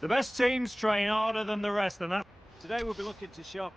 The best teams train harder than the rest, and that today we'll be looking to shop.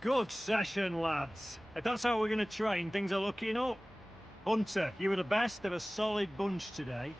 Good session, lads. If that's how we're going to train, things are looking up. Hunter, you were the best of a solid bunch today.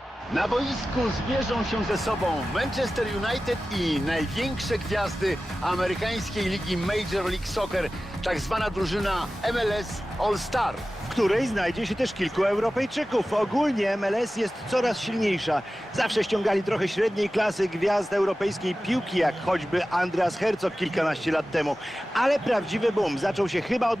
Na boisku zmierzą się ze sobą Manchester United i największe gwiazdy amerykańskiej ligi Major League Soccer, tak zwana drużyna MLS All Star. w której znajdzie się też kilku Europejczyków. Ogólnie MLS jest coraz silniejsza. Zawsze ściągali trochę średniej klasy gwiazd europejskiej piłki, jak choćby Andreas Herzog kilkanaście lat temu. Ale prawdziwy boom zaczął się chyba od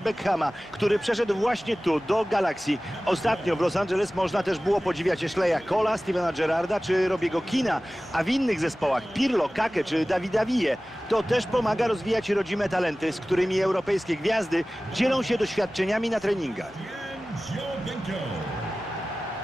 Beckhama, który przeszedł właśnie tu, do Galaxy. Ostatnio w Los Angeles można też było podziwiać Ashleya Cola, Stevena Gerrarda czy Robiego Kina, a w innych zespołach Pirlo, Kake czy Davida Vie. To też pomaga rozwijać rodzime talenty, z którymi europejskie gwiazdy dzielą się doświadczeniami na treningach.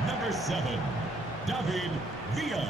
Number seven, David Villa.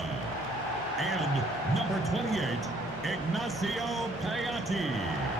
And number 28, Ignacio Payati.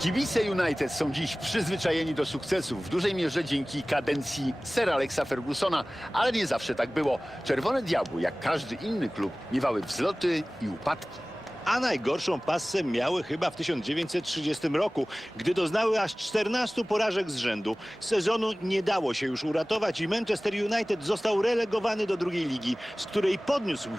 Kibice United są dziś przyzwyczajeni do sukcesów, w dużej mierze dzięki kadencji Sir Alexa Fergusona, ale nie zawsze tak było. Czerwone Diabły, jak każdy inny klub, miewały wzloty i upadki. A najgorszą passę miały chyba w 1930 roku, gdy doznały aż 14 porażek z rzędu. Sezonu nie dało się już uratować i Manchester United został relegowany do drugiej ligi, z której podniósł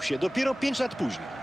się dopiero 5 lat później.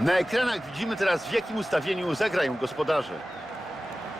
Na ekranach widzimy teraz w jakim ustawieniu zagrają gospodarze.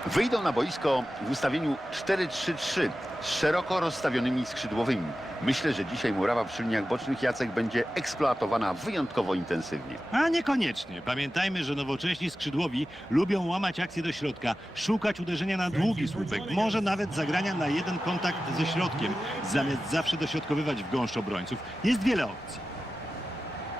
Wyjdą na boisko w ustawieniu 4-3-3 z szeroko rozstawionymi skrzydłowymi. Myślę, że dzisiaj murawa przy liniach bocznych Jacek będzie eksploatowana wyjątkowo intensywnie. A niekoniecznie. Pamiętajmy, że nowocześni skrzydłowi lubią łamać akcję do środka, szukać uderzenia na długi słupek, może nawet zagrania na jeden kontakt ze środkiem, zamiast zawsze dośrodkowywać w gąszcz obrońców. Jest wiele opcji.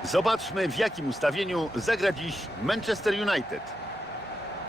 Zobaczmy w jakim ustawieniu zagra dziś Manchester United.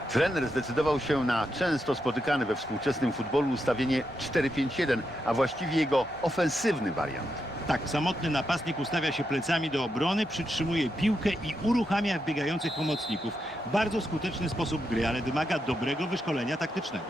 Trener zdecydował się na często spotykane we współczesnym futbolu ustawienie 4-5-1, a właściwie jego ofensywny wariant. Tak, samotny napastnik ustawia się plecami do obrony, przytrzymuje piłkę i uruchamia wbiegających pomocników. Bardzo skuteczny sposób gry, ale wymaga dobrego wyszkolenia taktycznego.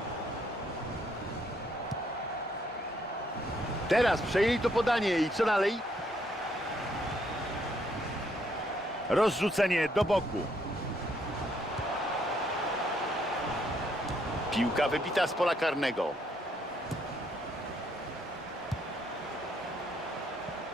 Teraz przejęli to podanie i co dalej? Rozrzucenie do boku. Piłka wybita z pola karnego.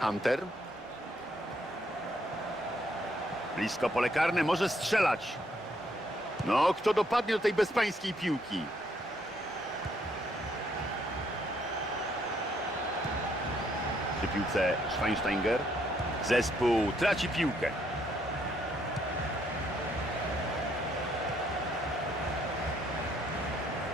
Hunter. Blisko pole karne, może strzelać. No, kto dopadnie do tej bezpańskiej piłki? Przy piłce Schweinsteiger. Zespół traci piłkę.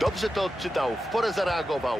Dobrze to odczytał, w porę zareagował.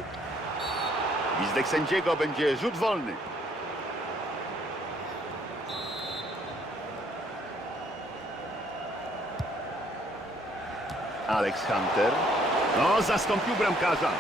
Gwizdek sędziego będzie rzut wolny. Alex Hunter. No, zastąpił bramkarza.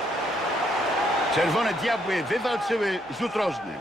Czerwone diabły wywalczyły rzut rożny.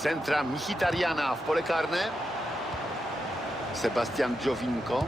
Centra Michitariana w pole karne. Sebastian Giowinko.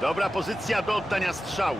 Dobra pozycja do oddania strzału.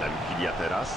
Dawid Kilia teraz.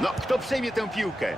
No, kto przejmie tę piłkę?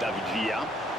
Dawid Villa.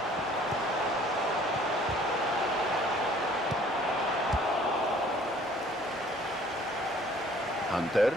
Hunter.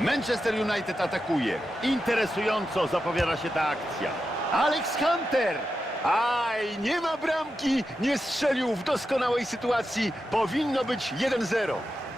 Manchester United atakuje. Interesująco zapowiada się ta akcja. Alex Hunter! Aj, nie ma bramki, nie strzelił w doskonałej sytuacji. Powinno być 1-0.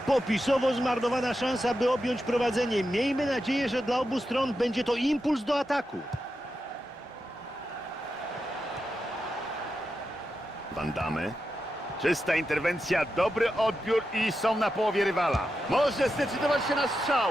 Popisowo zmarnowana szansa, by objąć prowadzenie. Miejmy nadzieję, że dla obu stron będzie to impuls do ataku. Van Damme. Czysta interwencja, dobry odbiór i są na połowie rywala. Może zdecydować się na strzał.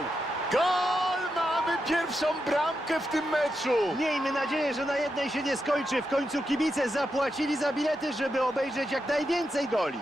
Gol! Mamy pierwszą bramkę w tym meczu. Miejmy nadzieję, że na jednej się nie skończy. W końcu kibice zapłacili za bilety, żeby obejrzeć jak najwięcej goli.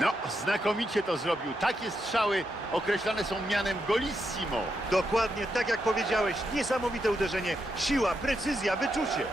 No, znakomicie to zrobił. Takie strzały określane są mianem golissimo. Dokładnie tak jak powiedziałeś. Niesamowite uderzenie. Siła, precyzja, wyczucie.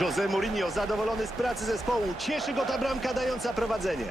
José Mourinho zadowolony z pracy zespołu. Cieszy go ta bramka dająca prowadzenie.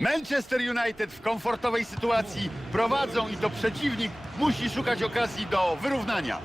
Manchester United w komfortowej sytuacji prowadzą i to przeciwnik musi szukać okazji do wyrównania.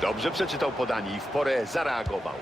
Dobrze przeczytał podanie i w porę zareagował.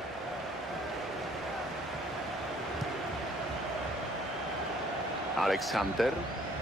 Alex Hunter.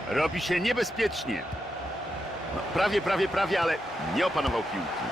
Robi się niebezpiecznie. No, prawie, prawie, prawie, ale nie opanował piłki.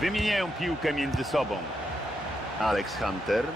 Wymieniają piłkę między sobą. Alex Hunter.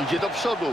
Idzie do przodu.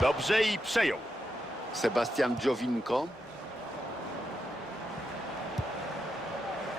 Dobrze i przejął. Sebastian Giowinko.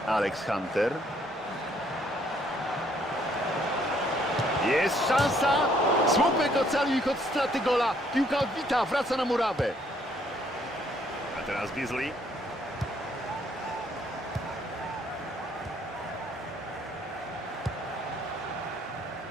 Alex Hunter. Jest szansa. Słupek ocalił ich od straty gola. Piłka odbita, wraca na murawę. A teraz Beasley.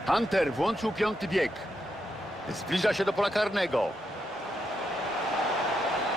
Hunter włączył piąty bieg. Zbliża się do pola karnego.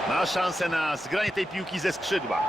Ma szansę na zgranie tej piłki ze skrzydła.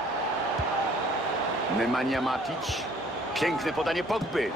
Nemanja Matic. Piękne podanie Pogby.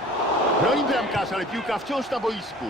Broni bramkarz, ale piłka wciąż na boisku.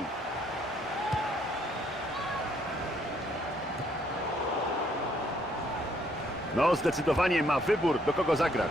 No, zdecydowanie ma wybór, do kogo zagrać.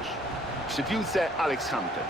Przy piłce Alex Hunter.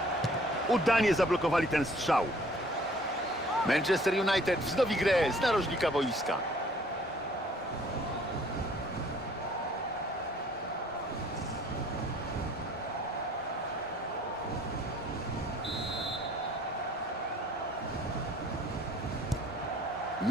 Udanie zablokowali ten strzał. Manchester United wznowi grę z narożnika boiska.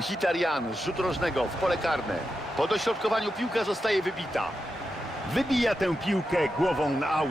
Mkhitaryan, rzut rożnego w pole karne. Po dośrodkowaniu piłka zostaje wybita. Wybija tę piłkę głową na aut.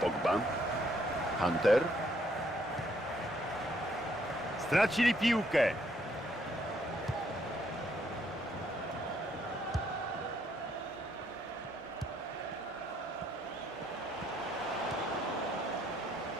Pogba. Hunter. Stracili piłkę.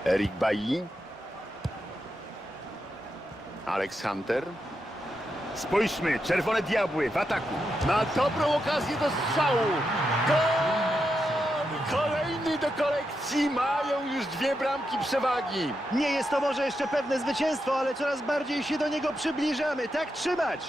Erik Bailly. Alex Hunter. Spójrzmy, czerwone diabły w ataku. Ma dobrą okazję do strzału. Gol! Kolejny do kolekcji. Mają już dwie bramki przewagi. Nie jest to może jeszcze pewne zwycięstwo, ale coraz bardziej się do niego przybliżamy. Tak trzymać!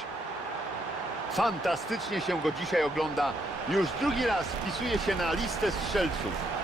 Fantastycznie się go dzisiaj ogląda. Już drugi raz wpisuje się na listę strzelców.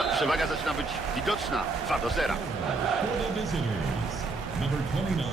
No, przewaga zaczyna być widoczna. 2 do 0. For the visitors, number 29,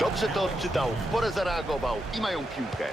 Dobrze to odczytał, w porę zareagował i mają piłkę.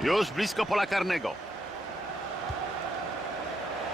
Już blisko pola karnego.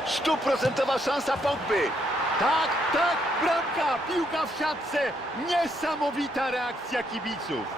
Stuprocentowa szansa Pogby. Tak, tak, bramka, piłka w siatce. Niesamowita reakcja kibiców.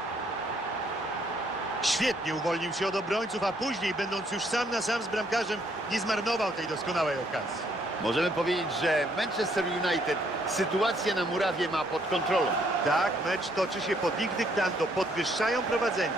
Świetnie uwolnił się od obrońców, a później, będąc już sam na sam z bramkarzem, nie zmarnował tej doskonałej okazji. Możemy powiedzieć, że Manchester United sytuację na murawie ma pod kontrolą. Tak, mecz toczy się pod ich dyktando, podwyższają prowadzenie.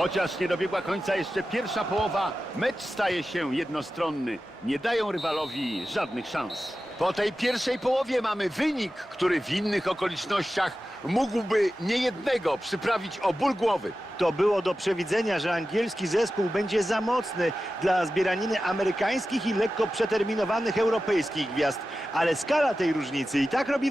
Chociaż nie dobiegła końca jeszcze pierwsza połowa, mecz staje się jednostronny. Nie dają rywalowi żadnych szans. Po tej pierwszej połowie mamy wynik, który w innych okolicznościach mógłby niejednego przyprawić o ból głowy. To było do przewidzenia, że angielski zespół będzie za mocny dla zbieraniny amerykańskich i lekko przeterminowanych europejskich gwiazd. Ale skala tej różnicy i tak robi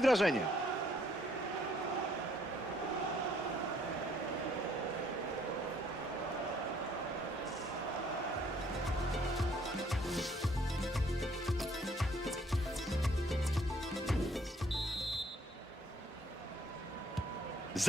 wrażenie.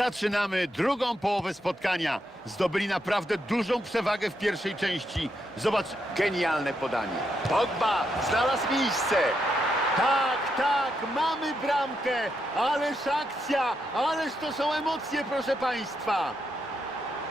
Zaczynamy drugą połowę spotkania. Zdobyli naprawdę dużą przewagę w pierwszej części. Zobacz, genialne podanie. Pogba znalazł miejsce. Tak, tak, mamy bramkę. Ależ akcja, ależ to są emocje, proszę Państwa.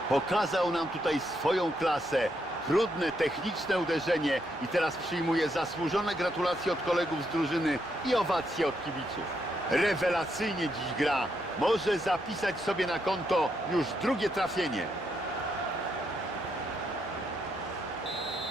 Pokazał nam tutaj swoją klasę. Trudne, techniczne uderzenie i teraz przyjmuje zasłużone gratulacje od kolegów z drużyny i owacje od kibiców. Rewelacyjnie dziś gra. Może zapisać sobie na konto już drugie trafienie.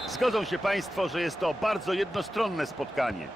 Zgodzą się Państwo, że jest to bardzo jednostronne spotkanie.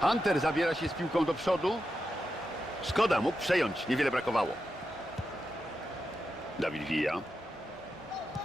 Hunter zabiera się z piłką do przodu. Szkoda, mógł przejąć, niewiele brakowało. Dawid Villa.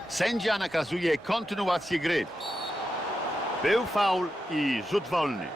Sędzia nakazuje kontynuację gry. Był faul i rzut wolny.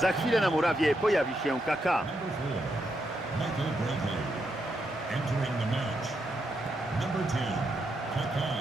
Za chwilę na murawie pojawi się Kaka. Number four, Michael Bradley. Entering the match, number 10, Kaká.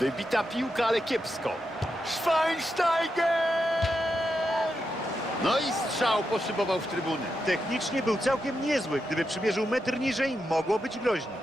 Wybita piłka, ale kiepsko. Schweinsteiger! No i strzał poszybował w trybuny. Technicznie był całkiem niezły. Gdyby przymierzył metr niżej, mogło być groźnie.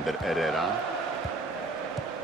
Ander Herrera.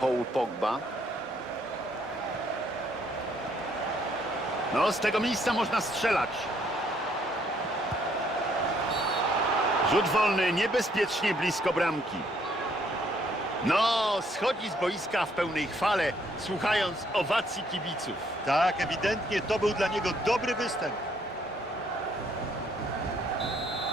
Paul Pogba. No, z tego miejsca można strzelać. Rzut wolny, niebezpiecznie blisko bramki. No, schodzi z boiska w pełnej chwale, słuchając owacji kibiców. Tak, ewidentnie to był dla niego dobry występ.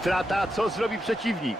Strata, co zrobi przeciwnik?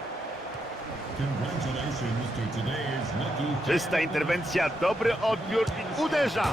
Czysta interwencja, dobry odbiór i uderza.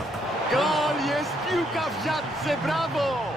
Gol, jest piłka w siatce, brawo!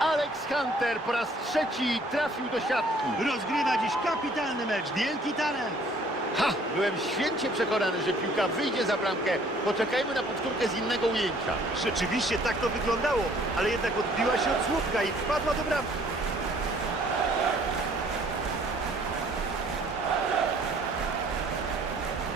Alex Hunter po raz trzeci trafił do siatki. Rozgrywa dziś kapitalny mecz. Wielki talent. Ha! Byłem święcie przekonany, że piłka wyjdzie za bramkę. Poczekajmy na powtórkę z innego ujęcia. Rzeczywiście tak to wyglądało, ale jednak odbiła się od słupka i wpadła do bramki.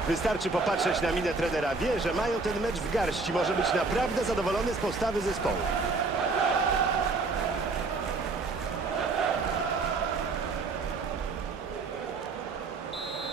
Wystarczy popatrzeć na minę trenera. Wie, że mają ten mecz w garści. Może być naprawdę zadowolony z postawy zespołu.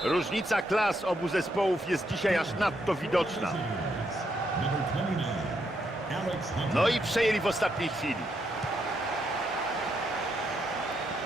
Różnica klas obu zespołów jest dzisiaj aż nadto widoczna. Number 29, Alex Hunter. No i przejęli w ostatniej chwili.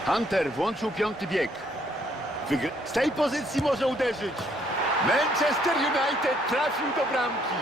Hunter włączył piąty bieg. Wygr z tej pozycji może uderzyć. Manchester United trafił do bramki.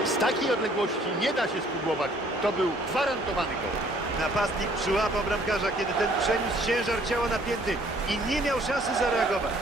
No, z takiej odległości nie da się spróbować. To był gwarantowany gol. Napastnik przyłapał bramkarza, kiedy ten przeniósł ciężar ciała napięty i nie miał szansy zareagować.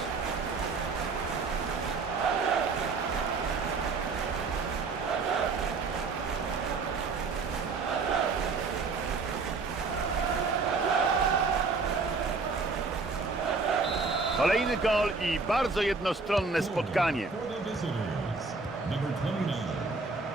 Kolejny gol i bardzo jednostronne spotkanie. For the visitors, number 29,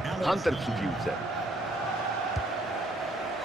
Alex Hunter przy piłce.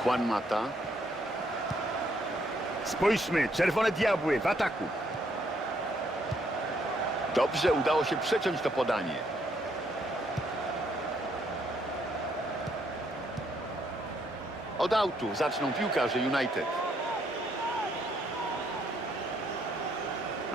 Juan Mata. Spójrzmy, czerwone diabły w ataku. Dobrze udało się przeciąć to podanie. Od autu zaczną piłkarze United.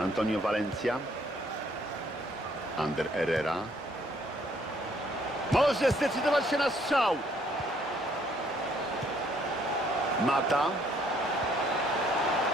Antonio Valencia. Ander Herrera. Może zdecydować się na strzał. Mata.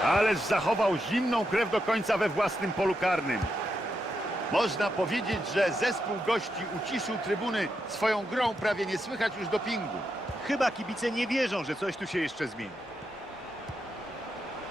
Ależ zachował zimną krew do końca we własnym polu karnym. Można powiedzieć, że zespół gości uciszył trybuny swoją grą, prawie nie słychać już dopingu. Chyba kibice nie wierzą, że coś tu się jeszcze zmieni.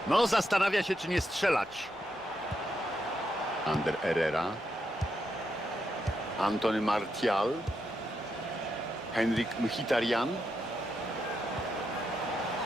No, zastanawia się, czy nie strzelać. Ander Herrera. Antony Martial. Henrik Mkhitaryan.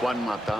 Juan Mata.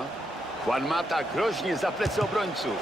Juan Mata groźnie za plecy obrońców.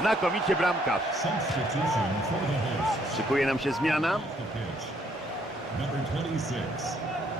Znakomicie bramkarz. Szykuje nam się zmiana. Off the pitch. Number 26,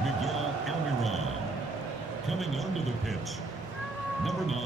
Miguel Almiron. Coming onto the pitch. Number 9,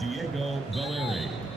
Diego Valeri.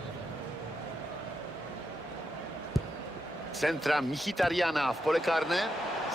Centra Mkhitarjana w pole karne.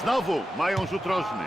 Znowu mają rzut rożny.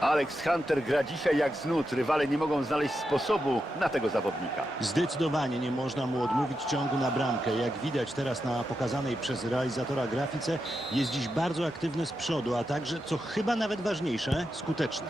Alex Hunter gra dzisiaj jak z nut. Rywale nie mogą znaleźć sposobu na tego zawodnika. Zdecydowanie nie można mu odmówić ciągu na bramkę. Jak widać teraz na pokazanej przez realizatora grafice, jest dziś bardzo aktywny z przodu, a także, co chyba nawet ważniejsze, skuteczny.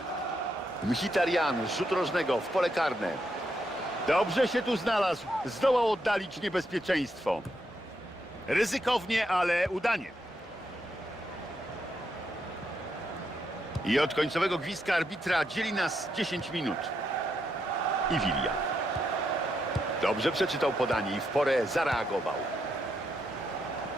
Mkhitaryan z rzut rożnego w pole karne. Dobrze się tu znalazł. Zdołał oddalić niebezpieczeństwo. Ryzykownie, ale udanie. I od końcowego gwizdka arbitra dzieli nas 10 minut. I Wilia. Dobrze przeczytał podanie i w porę zareagował.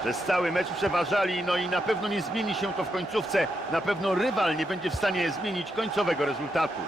Przez cały mecz przeważali, no i na pewno nie zmieni się to w końcówce. Na pewno rywal nie będzie w stanie zmienić końcowego rezultatu.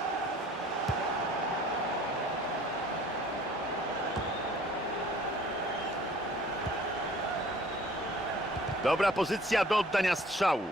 Dobra pozycja do oddania strzału.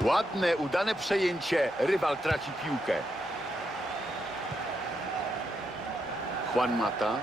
Ładne, udane przejęcie. Rywal traci piłkę. Juan Mata.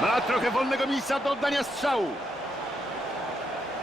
Ma trochę wolnego miejsca do oddania strzału.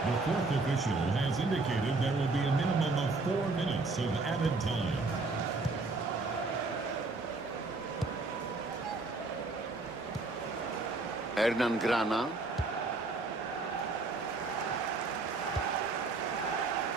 The fourth official has indicated there will be a minimum of four minutes of added time. Hernan Grana.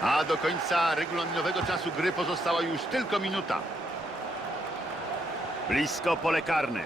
A do końca regulaminowego czasu gry pozostała już tylko minuta. Blisko pole karne.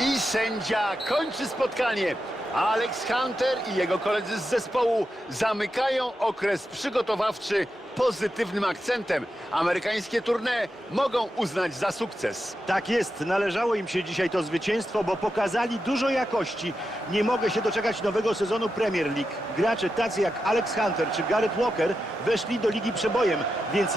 I sędzia kończy spotkanie. Alex Hunter i jego koledzy z zespołu zamykają okres przygotowawczy pozytywnym akcentem. Amerykańskie tournée mogą uznać za sukces. Tak jest, należało im się dzisiaj to zwycięstwo, bo pokazali dużo jakości. Nie mogę się doczekać nowego sezonu Premier League. Gracze tacy jak Alex Hunter czy Gareth Walker weszli do Ligi Przebojem, więc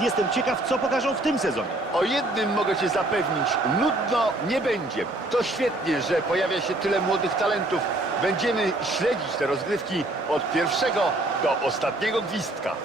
jestem ciekaw, co pokażą w tym sezonie. O jednym mogę cię zapewnić, nudno nie będzie. To świetnie, że pojawia się tyle młodych talentów. Będziemy śledzić te rozgrywki od pierwszego do ostatniego gwizdka.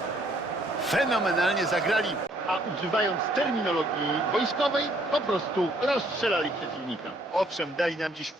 Fenomenalnie zagrali, a używając terminologii wojskowej, po prostu rozstrzelali przeciwnika. Owszem, dali nam dziś